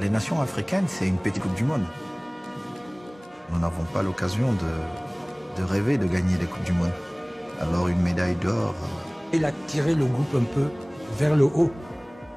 les nations africaines, c'est une petite Coupe du Monde. Nous n'avons pas l'occasion de, de rêver de gagner les Coupes du Monde. Alors une médaille d'or. euh, Il a tiré le groupe un peu vers le haut,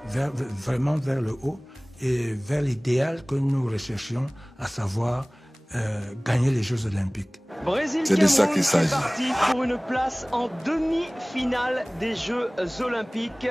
vers, vraiment vers le haut, et vers l'idéal que nous recherchions, à savoir euh, gagner les Jeux Olympiques. Brésil C'est de ça qu'il s'agit. parti pour une place en demi-finale des Jeux Olympiques.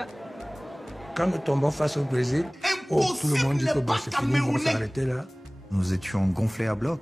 Quand nous tombons face au Brésil, oh, tout le monde dit que bon, c'est fini, on s'arrêter là. Nous étions gonflés à bloc.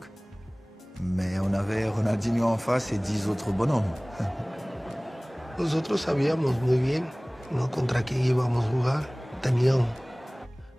Mais on avait Ronaldinho en face et 10 autres bonhommes. Nosotros sabíamos muy bien ¿no? contra quién íbamos a jugar. Tenían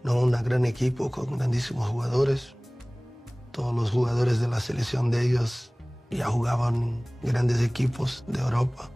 ¿no? un gran equipo con grandísimos jugadores. Todos los jugadores de la selección de ellos ya jugaban en grandes equipos de Europa.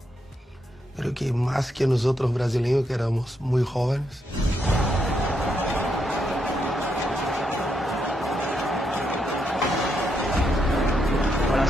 Creo que más que nosotros brasileños, que éramos muy jóvenes.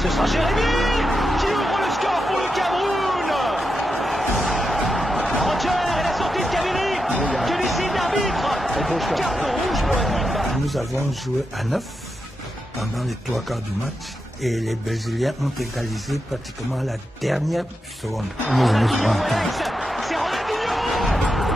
Ce sera Jérémy qui ouvre le score pour le Cameroun. Roger et la sortie de Cavini qui décide l'arbitre. Carton rouge pour. Nous avons joué à 9 pendant les trois quarts du match et les Brésiliens ont égalisé pratiquement à la dernière seconde. C'est Ronaldinho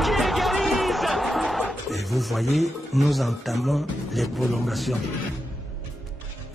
qui égalise. Et vous voyez, nous entamons les prolongations.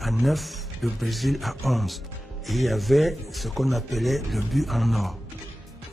À 9, le Brésil à 11. Et il y avait ce qu'on appelait le but en or.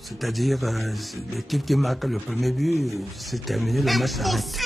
C'est-à-dire, euh, l'équipe qui marque le premier but, c'est terminé, le match s'arrête.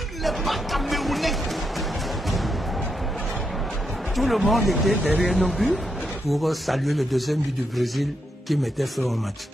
Tout le monde était derrière nos buts pour saluer le deuxième but du Brésil qui mettait fin au match.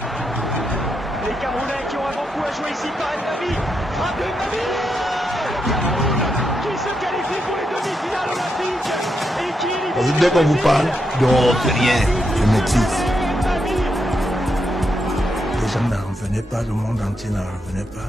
Les Camerounais qui ont un bon coup à jouer ici par Mbappé. Frappe Mbappé. Élimine Vous dès qu'on vous parle, c'est rien, je maîtrise. Les gens n'en revenaient pas, le monde entier n'en revenait pas.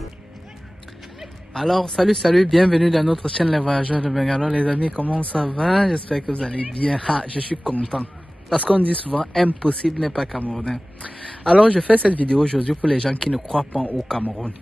Alors, salut, salut, bienvenue dans notre chaîne Les Voyageurs de Bangalore. Les amis, comment ça va? J'espère que vous allez bien. Ah, je suis content. Parce qu'on dit souvent, impossible n'est pas camerounais. Alors, je fais cette vidéo aujourd'hui pour les gens qui ne croient pas au Cameroun.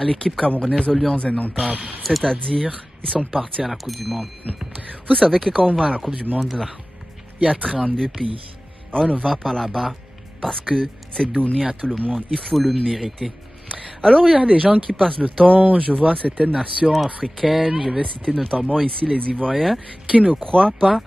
À l'équipe camerounaise aux Lions indomptables. C'est-à-dire, ils sont partis à la Coupe du Monde. Vous savez que quand on va à la Coupe du Monde, là, il y a 32 pays. On ne va pas là-bas parce que c'est donné à tout le monde. Il faut le mériter. Alors il y a des gens qui passent le temps, je vois certaines nations africaines, je vais citer notamment ici les Ivoiriens, qui ne croient pas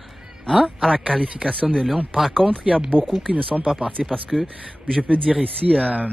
hein, à la qualification de Lyon. Par contre, il y a beaucoup qui ne sont pas partis parce que, je peux dire ici, euh,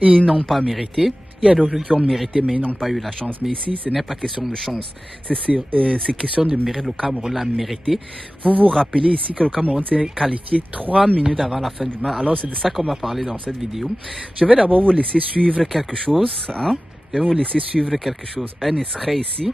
ils n'ont pas mérité. Il y a d'autres qui ont mérité, mais ils n'ont pas eu la chance. Mais ici, ce n'est pas question de chance. Euh, c'est question de mérite. Le Cameroun l'a mérité. Vous vous rappelez ici que le Cameroun s'est qualifié trois minutes avant la fin du match. Alors, c'est de ça qu'on va parler dans cette vidéo. Je vais d'abord vous laisser suivre quelque chose. Hein? Je vais vous laisser suivre quelque chose. Un extrait ici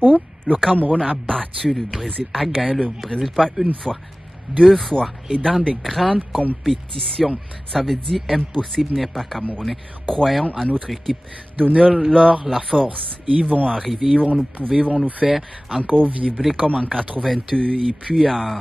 où le Cameroun a battu le Brésil, a gagné le Brésil pas une fois, deux fois et dans des grandes compétitions. Ça veut dire impossible n'est pas camerounais. Croyons à notre équipe. Donnez-leur la force. Ils vont arriver, ils vont nous prouver, vont nous faire encore vibrer comme en 82 et puis en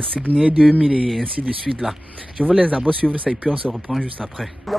signer 2000 et ainsi de suite là. Je vous laisse d'abord suivre ça et puis on se reprend juste après. Ahí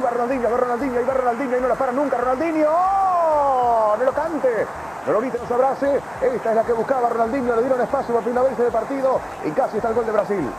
va Ronaldinho, va Ronaldinho, ahí va Ronaldinho y no la para nunca Ronaldinho. ¡Oh! No. No lo grite, no se abrace. Esta es la que buscaba Ronaldinho. Le dieron espacio vez en el partido y casi está el gol de Brasil.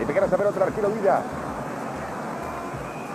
Y pegar esa pelota el arquero Villa.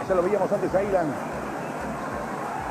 Eso lo veíamos antes a Ilan.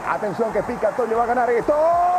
Atención que pica, Toño va a ganar esto.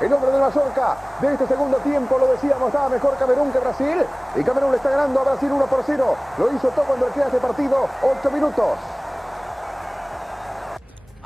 El hombre de Mazorca de este segundo tiempo, lo decíamos, estaba mejor Camerún que Brasil. Y Camerún le está ganando a Brasil 1 por 0. Lo hizo todo cuando queda este partido, 8 minutos.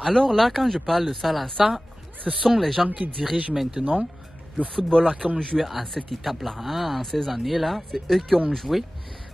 Alors là, quand je parle de ça, là, ça, ce sont les gens qui dirigent maintenant le football là, qui ont joué à cette étape-là, hein, en ces années-là. C'est eux qui ont joué.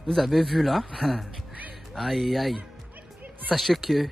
Vous avez vu là. aïe, aïe. Sachez que,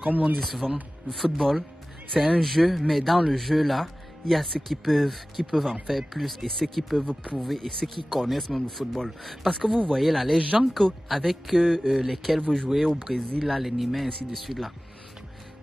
comme on dit souvent, le football, c'est un jeu, mais dans le jeu là, il y a ceux qui peuvent, qui peuvent en faire plus et ceux qui peuvent prouver et ceux qui connaissent même le football. Parce que vous voyez là, les gens que, avec euh, lesquels vous jouez au Brésil, là, les Nîmes, ainsi de suite là,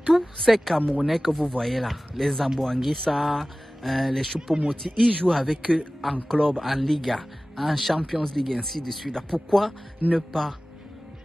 tous ces Camerounais que vous voyez là, les Zamboanguissa, euh, les Choupomoti, ils jouent avec eux en club, en Liga, en Champions League, ainsi de suite. Là. Pourquoi ne pas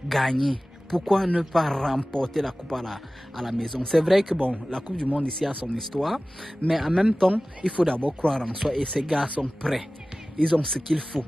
gagner? Pourquoi ne pas remporter la coupe à la, à la maison? C'est vrai que bon, la Coupe du Monde ici a son histoire, mais en même temps, il faut d'abord croire en soi et ces gars sont prêts. Ils ont ce qu'il faut.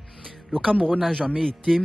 Le Cameroun n'a jamais été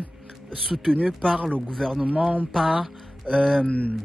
soutenu par le gouvernement, par euh,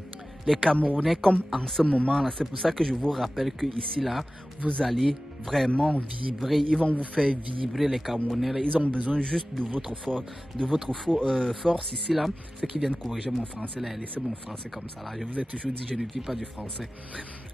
les Camerounais comme en ce moment-là. C'est pour ça que je vous rappelle que ici, là, vous allez vraiment vibrer. Ils vont vous faire vibrer les Camerounais. Ils ont besoin juste de votre force, de votre euh, force ici là. Ceux qui viennent corriger mon français là, laissez mon français comme ça là. Je vous ai toujours dit, je ne vis pas du français.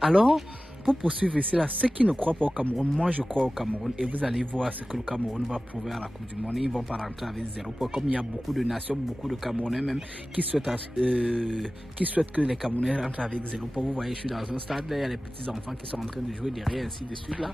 Alors, pour poursuivre ici, là, ceux qui ne croient pas au Cameroun, moi je crois au Cameroun et vous allez voir ce que le Cameroun va prouver à la Coupe du Monde. Ils vont pas rentrer avec zéro point. Comme il y a beaucoup de nations, beaucoup de Camerounais même qui souhaitent, euh, qui souhaitent que les Camerounais rentrent avec zéro point. Vous voyez, je suis dans un stade, là, il y a les petits enfants qui sont en train de jouer derrière, ainsi de suite là.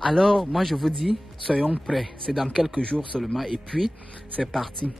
Alors, moi je vous dis, soyons prêts. C'est dans quelques jours seulement et puis c'est parti.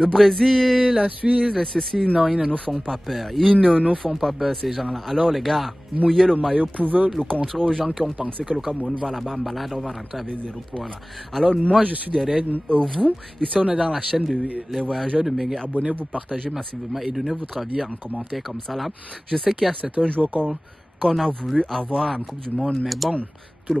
Le Brésil, la Suisse, les ceci, non, ils ne nous font pas peur. Ils ne nous font pas peur, ces gens-là. Alors, les gars, mouillez le maillot, prouvez le contraire aux gens qui ont pensé que le Cameroun va là-bas en balade, on va rentrer avec zéro point là. Alors, moi, je suis derrière vous. Ici, on est dans la chaîne de Les Voyageurs de Mengue. Abonnez-vous, partagez massivement et donnez votre avis en commentaire comme ça là. Je sais qu'il y a certains joueurs qu'on qu'on a voulu avoir en Coupe du Monde. Mais bon, tout le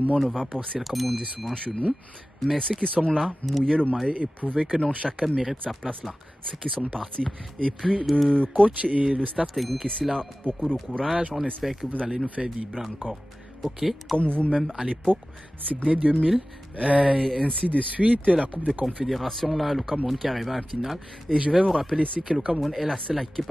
monde va pour ciel, comme on dit souvent chez nous. Mais ceux qui sont là, mouiller le maillot et prouver que non, chacun mérite sa place là. Ceux qui sont partis. Et puis, le coach et le staff technique ici là, beaucoup de courage. On espère que vous allez nous faire vibrer encore. Ok, comme vous-même à l'époque, Signé 2000, euh, ainsi de suite, la Coupe de Confédération, là, le Cameroun qui arrivé en finale. Et je vais vous rappeler ici que le Cameroun est la seule équipe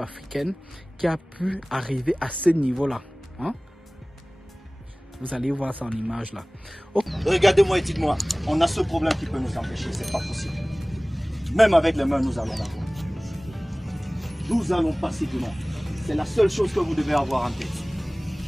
africaine qui a pu arriver à ce niveau-là. Hein? Vous allez voir ça en image là. Regardez-moi et dites-moi, on a ce problème qui peut nous empêcher, c'est pas possible. Même avec les mains, nous allons l'avoir. Nous allons passer demain. C'est la seule chose que vous devez avoir en tête.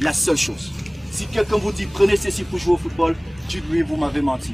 La seule chose. Si quelqu'un vous dit prenez ceci pour jouer au football, dites-lui vous m'avez menti.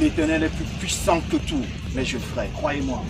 L'éternel est plus puissant que tout, mais je le ferai, croyez-moi.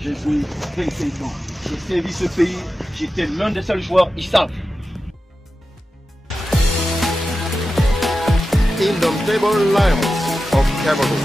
J'ai joué 25 ans. J'ai servi ce pays. J'étais l'un des seuls joueurs, ils savent. Indomitable Lions of Cameroon.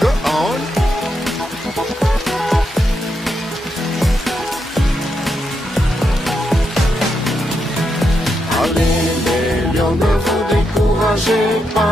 Go on. Allez les lions, ne vous découragez pas.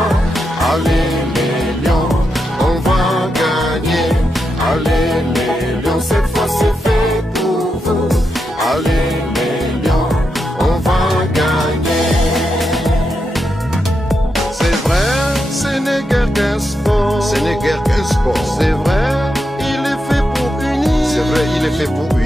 Vrai, il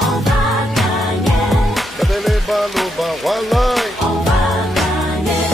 On va gagner. Bébé les balles au bas walai. On va gagner.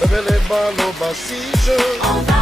Bébé les balles au bas si je. On va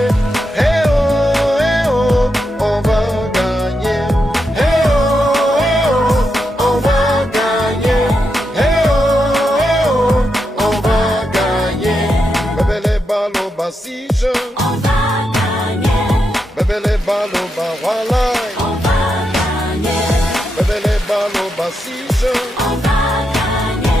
balles au bas je. On va gagner. Bébé les balles au bas walai. On va gagner.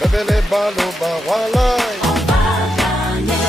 Bébé les baloba walai. On va gagner.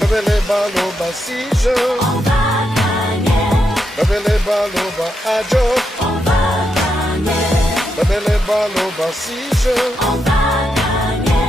Bébé les baloba basige. On va gagner. Bébé les baloba ajo. On va gagner. Bébé les baloba basige. On va gagner.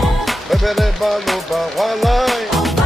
Bébé les baloba walai. On va gagner.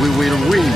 We will win.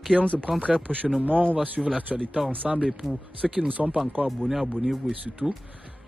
Ok, on se prend très prochainement. On va suivre l'actualité ensemble. Et pour ceux qui ne sont pas encore abonnés, abonnez-vous et surtout,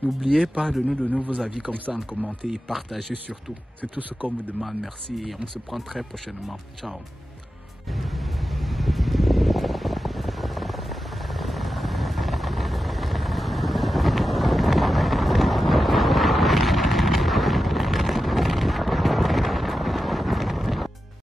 n'oubliez pas de nous donner vos avis comme ça en commentaire et partagez surtout. C'est tout ce qu'on vous demande. Merci et on se prend très prochainement. Ciao.